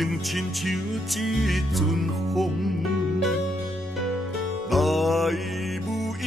情亲像一阵风，来无影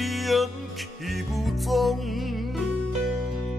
去无踪，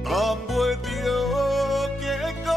谈袂着结果，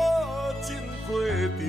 真花着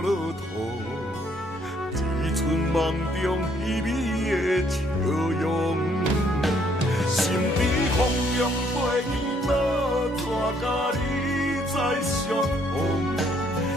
落土，只剩梦中稀微的笑容，心比风扬飞去哪，怎甲你再相逢？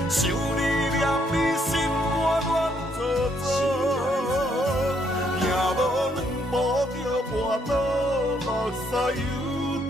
想你念你心肝乱糟糟，行无两步就跋倒，目屎又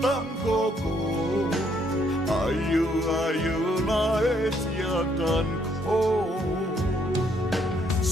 澹糊糊。哎呦哎呦，哪会这艰苦？生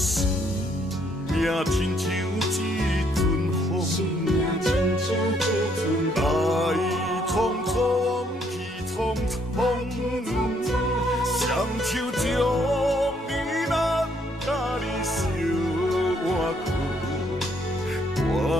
命亲像一阵风，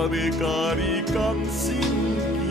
要甲你甘心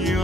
行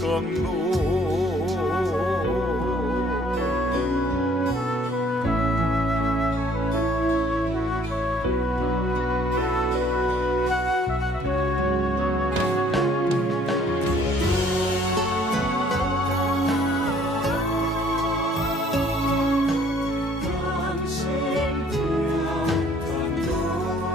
共路。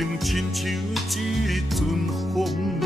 情亲像一阵风，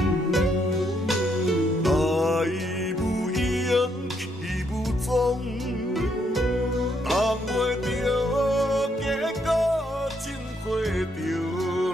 来无影去无踪，谈袂着结果，真花着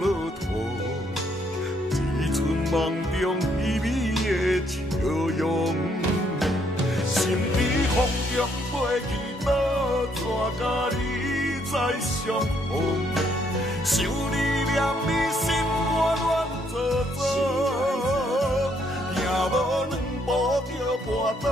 落土，只剩梦中稀微的笑容，心比风中飞去倒，怎甲你再相逢？想你念你心肝乱糟糟，行无两步就跋倒，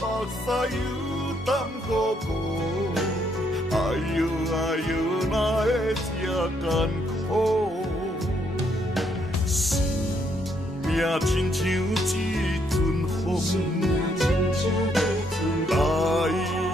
目屎又澹糊糊。哎呦哎呦，哪会这艰苦？生命亲像一阵风，来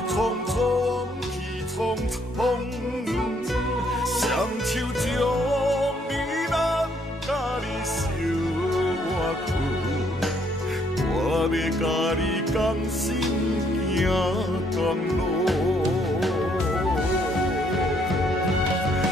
匆匆去匆匆。要甲你共心行共路。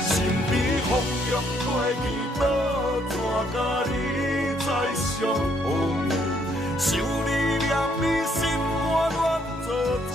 心比风扬飞去倒，怎甲你再相逢？想你念你心肝乱糟糟，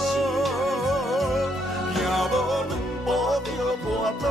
行无两步就跋倒，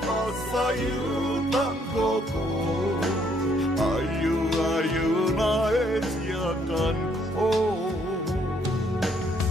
目屎又澹糊糊。艰苦？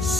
生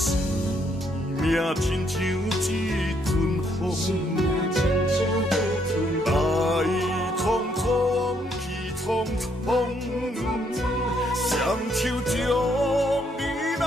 命亲像一阵风。来匆匆去匆匆，双手将你咱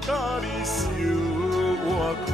甲你相换去，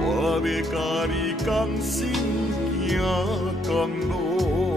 我要甲你共心行共路。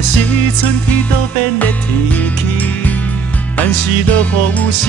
若是春天多变的天气。但是落雨时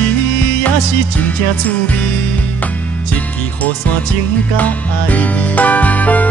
也是真正滋味，一支雨伞真甲意。话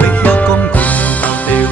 遐讲过到底有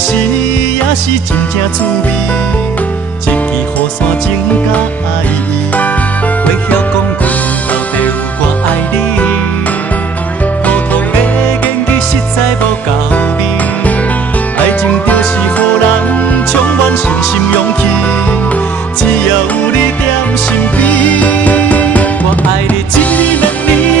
是也是真正趣味。